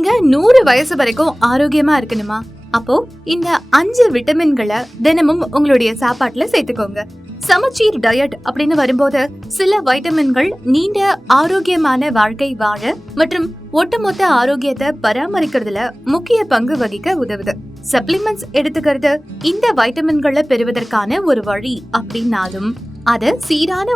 நீங்க நூறு வயசு வரைக்கும் ஆரோக்கியமா இருக்கணுமா? அப்போ இந்த அஞ்சு விட்டமின்களை தினமும் உங்களுடைய சாப்பாட்டுல சேர்த்துக்கோங்க. சமச்சீர் டயட் அப்படின்னு வரும்போது சில வைட்டமின்கள் நீண்ட ஆரோக்கியமான வாழ்க்கை வாழ மற்றும் ஒட்டுமொத்த ஆரோக்கியத்தை பராமரிக்கிறதுல முக்கிய பங்கு வகிக்க உதவுது. சப்ளிமெண்ட்ஸ் எடுத்துக்கிறது இந்த வைட்டமின்களை பெறுவதற்கான ஒரு வழி அப்படின்னாலும் அது சீரான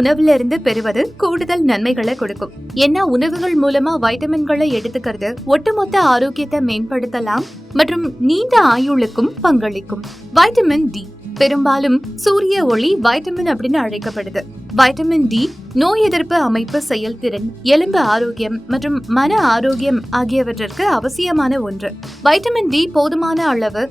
உணவுல இருந்து பெறுவது கூடுதல் நன்மைகளை கொடுக்கும். என்ன உணவுகள் மூலமா வைட்டமின்களை எடுத்துக்கிறது? ஒட்டுமொத்த ஆரோக்கியத்தை மேம்படுத்தலாம் மற்றும் நீண்ட ஆயுளுக்கும் பங்களிக்கும். Vitamin D. பெரும்பாலும் சூரிய ஒளி வைட்டமின் அப்படின்னு அழைக்கப்படுது. வைட்டமின் டி நோய் எதிர்ப்பு அமைப்பு செயல்திறன் எலும்பு ஆரோக்கியம் மற்றும் மன ஆரோக்கியம் ஆகியவற்றிற்கு அவசியமான ஒன்று. வைட்டமின் டி போதுமான அளவு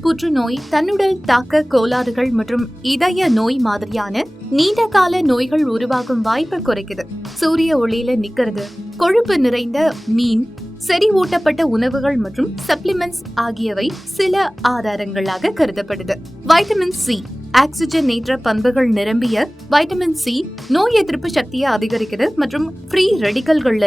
புற்றுநோய் தன்னுடல் தாக்க கோளாறுகள் மற்றும் இதய நோய் மாதிரியான நீண்ட கால நோய்கள் உருவாகும் வாய்ப்பை குறைக்குது. சூரிய ஒளியில நிக்கிறது கொழுப்பு நிறைந்த மீன் செறிவூட்டப்பட்ட உணவுகள் மற்றும் சப்ளிமெண்ட்ஸ் ஆகியவை சில ஆதாரங்களாக கருதப்படுது. வைட்டமின் சி ஆக்சிஜனேற்ற பண்புகள் நிரம்பிய வைட்டமின் சி நோய் எதிர்ப்பு சக்தியை அதிகரிக்குது மற்றும் ஃப்ரீ ரெடிக்கல்கள்ல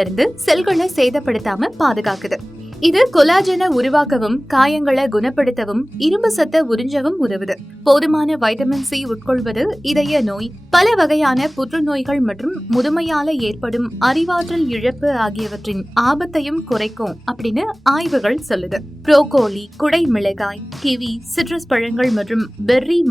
இருந்து செல்களை சேதப்படுத்தாம பாதுகாக்குது. இது கொலாஜனை உருவாக்கவும் காயங்களை குணப்படுத்தவும் இரும்பு சத்தை உறிஞ்சவும் உதவுது. போதுமான வைட்டமின் சி உட்கொள்வது இதய நோய் பல வகையான புற்றுநோய்கள் மற்றும் முதுமையால ஏற்படும் அறிவாற்றல் இழப்பு ஆகியவற்றின் ஆபத்தையும் குறைக்கும் அப்படின்னு ஆய்வுகள் சொல்லுது. புரோக்கோலி குடை மிளகாய் கிவி சிட்ரஸ் பழங்கள் மற்றும் பெர்ரி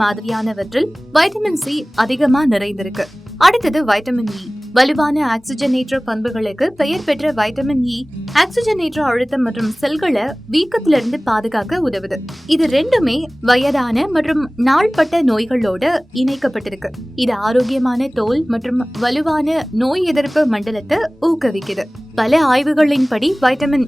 மாதிரியானவற்றில் வைட்டமின் சி அதிகமா நிறைந்திருக்கு. அடுத்தது வைட்டமின் இ வலுவான ஆக்சிஜனேற்ற பண்புகளுக்கு பெயர் பெற்ற வைட்டமின் இ ஆக்சிஜனேற்ற அழுத்தம் மற்றும் செல்களை வீக்கத்திலிருந்து பாதுகாக்க உதவுது. இது ரெண்டுமே வயதான மற்றும் நாள்பட்ட நோய்களோடு இணைக்கப்பட்டிருக்கு. இது ஆரோக்கியமான தோல் மற்றும் வலுவான நோய் எதிர்ப்பு மண்டலத்தை ஊக்குவிக்குது. பல ஆய்வுகளின்படி வைட்டமின்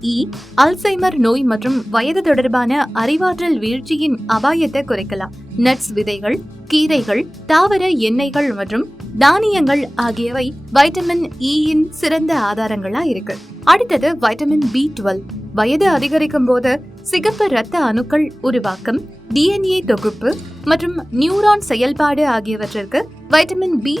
இ அல்சைமர் நோய் மற்றும் வயது தொடர்பான அறிவாற்றல் வீழ்ச்சியின் அபாயத்தை குறைக்கலாம். நட்ஸ் விதைகள் கீரைகள் தாவர எண்ணெய்கள் மற்றும் தானியங்கள் ஆகியவை வைட்டமின் இயின் சிறந்த ஆதாரங்களா இருக்கு. அடுத்தது வைட்டமின் பி டுவெல் வயது அதிகரிக்கும் போது சிகப்பு இரத்த அணுக்கள் உருவாக்கம் டிஎன்ஏ தொகுப்பு மற்றும் நியூரான் செயல்பாடு ஆகியவற்றிற்கு வைட்டமின் பி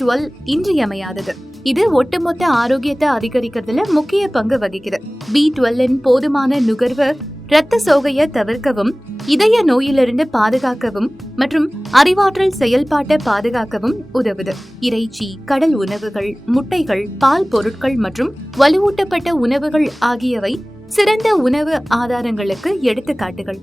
டுவெல் இன்றியமையாதது. இது ஒட்டுமொத்த ஆரோக்கியத்தை அதிகரிக்கிறதுல முக்கிய பங்கு வகிக்குது. பி டுவெல்லின் போதுமான நுகர்வு இரத்த சோகையை தவிர்க்கவும் இதய நோயிலிருந்து பாதுகாக்கவும் மற்றும் அறிவாற்றல் செயல்பாட்டை பாதுகாக்கவும் உதவுது. இறைச்சி கடல் உணவுகள் முட்டைகள் பால் பொருட்கள் மற்றும் வலுவூட்டப்பட்ட உணவுகள் ஆகியவை சிறந்த உணவு ஆதாரங்களுக்கு எடுத்துக்காட்டுகள்.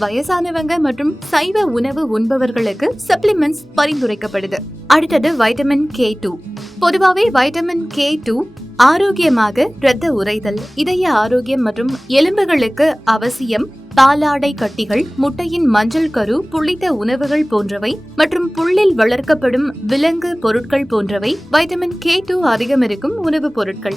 வயசானவங்க மற்றும் சைவ உணவு உண்பவர்களுக்கு சப்ளிமெண்ட்ஸ் பரிந்துரைக்கப்படுது. அடுத்தது வைட்டமின் கே டூ பொதுவாகவே வைட்டமின் கே டூ ஆரோக்கியமாக இரத்த உறைதல் இதய ஆரோக்கியம் மற்றும் எலும்புகளுக்கு அவசியம் பாலாடை கட்டிகள் முட்டையின் மஞ்சள் கரு புளித்த உணவுகள் போன்றவை மற்றும் புல்லில் வளர்க்கப்படும் விலங்கு பொருட்கள் போன்றவை வைட்டமின் கே டூ அதிகம் இருக்கும் உணவுப் பொருட்கள்.